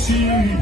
shiri.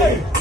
Just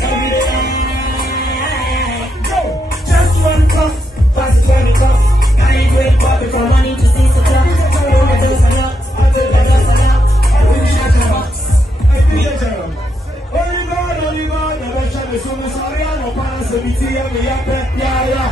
God, never shall be so sorry. I'm a pan, so be tea, and me up, yeah, yeah.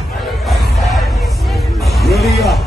Really, yeah.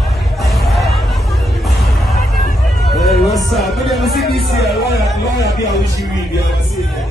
Hey, what's up? Then we see this year, lawyer, lawyer, be a wishing me, be a me,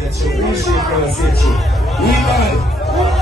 wishing me, wishing me. We man. One,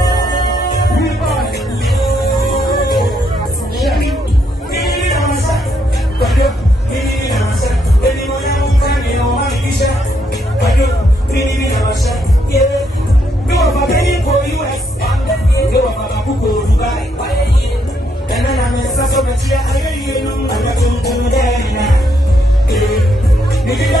Nigga,